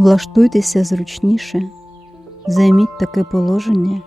Влаштуйтеся зручніше, займіть таке положення,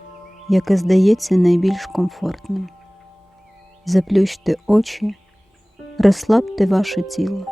яке здається найбільш комфортним. Заплющте очі, розслабте ваше тіло.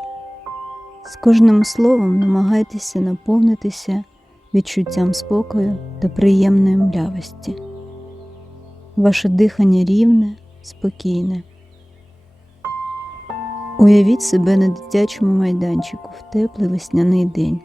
З кожним словом намагайтеся наповнитися відчуттям спокою та приємної млявості. Ваше дихання рівне, спокійне. Уявіть себе на дитячому майданчику в теплий весняний день.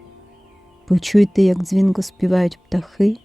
Почуйте, як дзвінко співають птахи,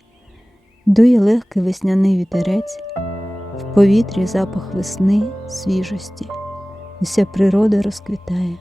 дує легкий весняний вітерець, в повітрі запах весни, свіжості, уся природа розквітає,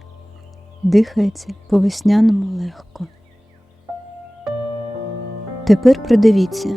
дихається по весняному легко. Тепер придивіться,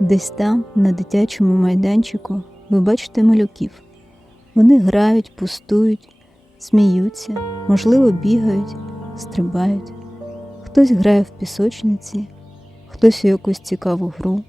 десь там, на дитячому майданчику, ви бачите малюків. Вони грають, пустують, сміються, можливо, бігають, стрибають. Хтось грає в пісочниці, хтось у якусь цікаву гру,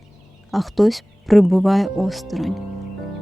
а хтось прибуває осторонь,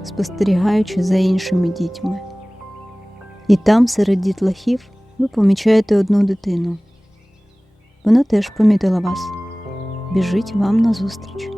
спостерігаючи за іншими дітьми. І там, серед дітлахів, ви помічаєте одну дитину. Вона теж помітила вас, біжить вам назустріч.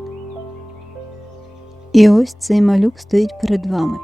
І ось цей малюк стоїть перед вами.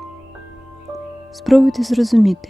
Спробуйте зрозуміти,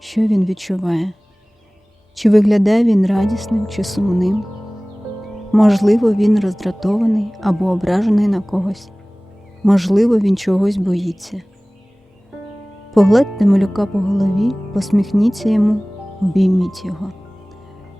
що він відчуває. Чи виглядає він радісним чи сумним? Можливо, він роздратований або ображений на когось, можливо, він чогось боїться. Погладьте малюка по голові, посміхніться йому, обійміть його.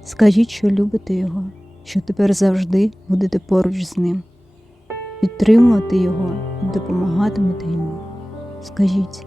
Скажіть, що любите його, що тепер завжди будете поруч з ним, підтримувати його і допомагатимете йому. Скажіть,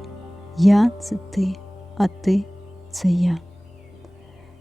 я це ти, а ти це я.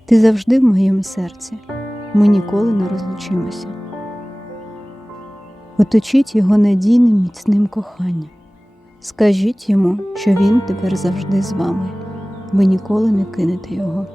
Ти завжди в моєму серці, ми ніколи не розлучимося. Оточіть його надійним міцним коханням. Скажіть йому, що він тепер завжди з вами, ви ніколи не кинете його.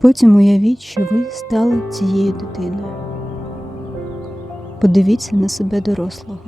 Потім уявіть, що ви стали цією дитиною. Подивіться на себе дорослого.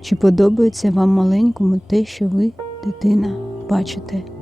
Чи подобається вам маленькому те, що ви, дитина, бачите?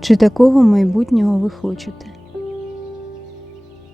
Чи такого майбутнього ви хочете?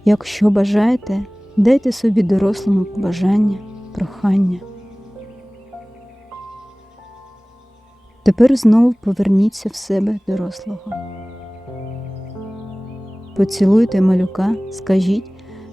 Якщо бажаєте, дайте собі дорослому побажання, прохання. Тепер знову поверніться в себе дорослого. Поцілуйте малюка, скажіть,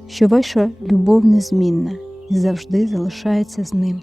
що ваша любов незмінна і завжди залишається з ним.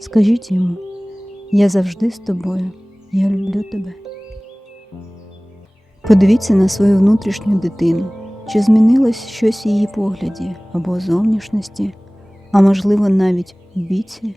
Скажіть йому, я завжди з тобою, я люблю тебе. Подивіться на свою внутрішню дитину, чи змінилось щось в її погляді або зовнішності, а можливо навіть у віці.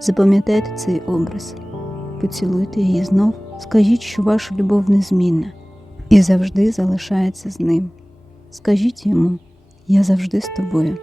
Запам'ятайте цей образ, поцілуйте її знов, скажіть, що ваша любов незмінна і завжди залишається з ним. Скажіть йому, я завжди з тобою,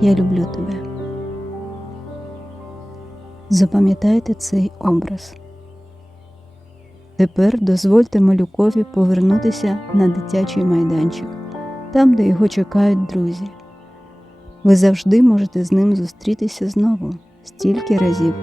я люблю тебе. Запам'ятайте цей образ. Тепер дозвольте малюкові повернутися на дитячий майданчик, там, де його чекають друзі. Ви завжди можете з ним зустрітися знову, стільки разів,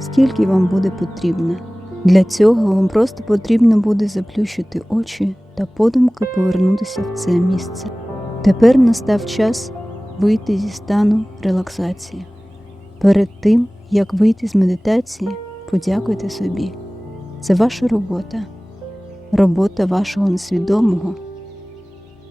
скільки вам буде потрібно. Для цього вам просто потрібно буде заплющити очі та подумки повернутися в це місце. Тепер настав час вийти зі стану релаксації. Перед тим, як вийти з медитації, подякуйте собі. Це ваша робота, робота вашого несвідомого.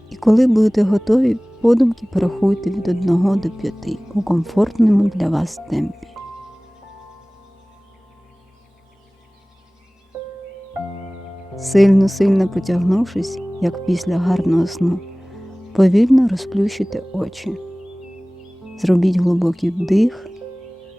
І коли будете готові, подумки порахуйте від 1 до 5 у комфортному для вас темпі. Сильно-сильно потягнувшись, як після гарного сну, повільно розплющите очі. Зробіть глибокий вдих,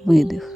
видих.